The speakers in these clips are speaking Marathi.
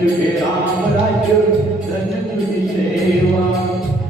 तुझे राम राज्य धन्य तुझी सेवा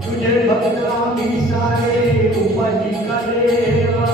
तुझे भक्त आम्ही सारे उपाशी करेवा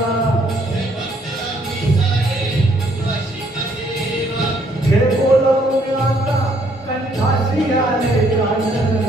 देवा हे बोलावून आता कंठासी आले कान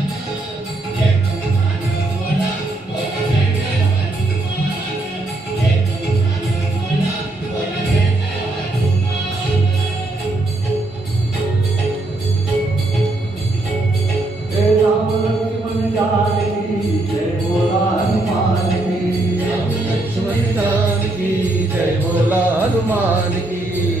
हनुमान की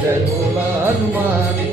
जय भोला हनुमान